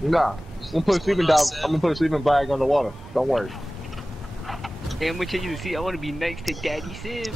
Nah. I'm gonna put a sleeping going on, dog. Sam? I'm gonna put a sleeping bag on the water. Don't worry. Hey, I'm gonna tell you to see. I want to be next to Daddy Sim.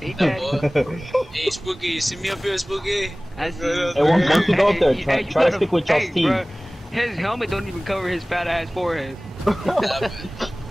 Hey, That Daddy. boy. Hey, Spooky, see me up here, Spooky. I see. Hey, Hey, once, once you go up there, try, hey, try to stick with y'all's hey, team. bruh, His helmet don't even cover his fat ass forehead.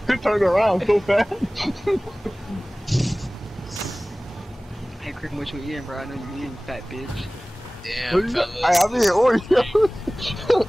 He turned around so fast. Hey, Crick, what you eating, bro? I know you eating, fat bitch. Damn, fellas. I'm here oh, Oreo.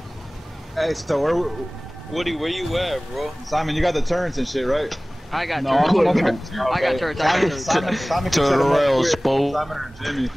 Hey, so where, Woody, where you at, bro? Simon, you got the turns and shit, right? I got No, turds. I'm Okay. I got turds. I got Simon, turds. Simon, Simon can set him up Terrell quick. Simon or Jimmy.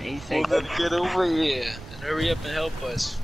Hey, say, Well, then get over here and hurry up and help us.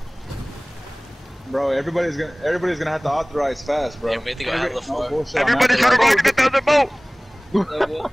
Bro, everybody's gonna everybody's gonna have to authorize fast, bro. Yeah, man, they got hella No far. bullshit on Everybody that, try to bro. go to get the other boat.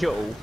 Yo.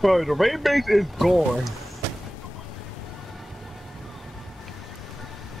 Bro, the rain base is gone.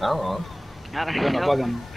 I don't know. I don't We're know.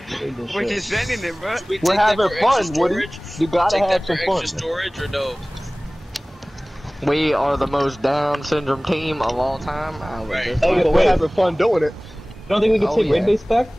fucking We're just sending it, bro. we We're having fun, extra Woody. You gotta Take have some fun. storage or no? We are the most Down syndrome team of all time. I would Right. just Oh, like- But we're having fun doing it. You don't think we can Oh, take yeah. raid base back?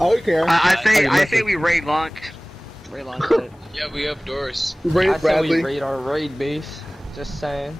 I don't care. I, I say, Hey, I listen. say we raid launch. Raid launch it. Yeah, we have doors. Ray I say we raid our raid base. Just saying.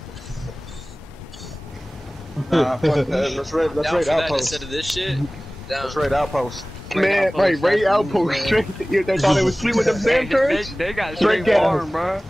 Nah, fuck that. Let's raid, let's raid outpost. instead of this shit. Down. Let's raid outpost. Man, Outpost, right, Ray that's- Outpost. Straight, yeah, they thought they would sleep with them Hey, sand they, turds? they got Straight straight gas. bro.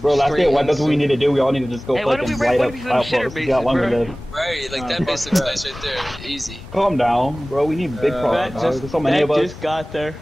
Bro, last Straight day, what that's what we need to do. We all need to just go Hey, what fucking we raid light up of these little shitter outposts. We got bases, longer to Right, like that fuck base looks that. nice right there. Easy. calm down, bro. We need big Uh, problems. That dog. just, There's so many of us. just got there.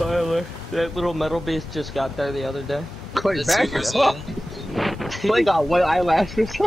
Tyler, that little metal base just got there the other day. Clay Let's back see what's up. in. Clay got white eyelashes.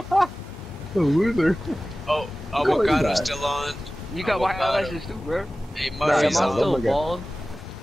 The loser. Oh, Look at avocado's still on. You got white eyelashes too, bro. Hey, Nah, Am I on. still Look at- bald?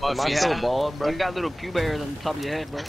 Am I still on. bald, bro? You got little pubic hairs on the top of your head, bro.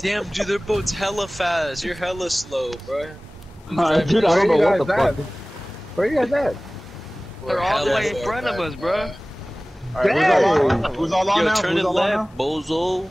Damn, dude, their boat's hella fast. You're hella slow, bro. Uh, dude, I don't know what the guys fuck. at? Where you guys at? We're They're all the way in front of back, us, bro. Alright, who's all on? Dang. Who's all on Yo, now? turn Who's to all on now? left, bozo.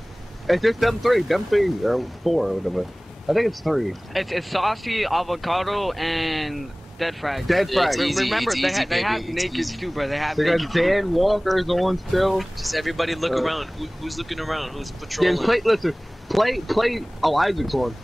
It's just them three, them three, or four, or whatever. I think it's three. It's, it's saucy, avocado, and dead frag. Dead Yeah, frag. it's Re- easy, Remember, it's they, easy, ha- they have baby, it's nakeds easy. too, bro. They have They got nakeds. Dan Walker's on still. Just everybody look Uh, around. Who, who's looking around? Who's Then patrolling? play, listen, play, play. Oh, Isaac's on.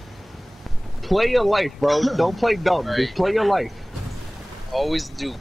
Play your life, bro. Don't play dumb. Right. Just play your life. Always do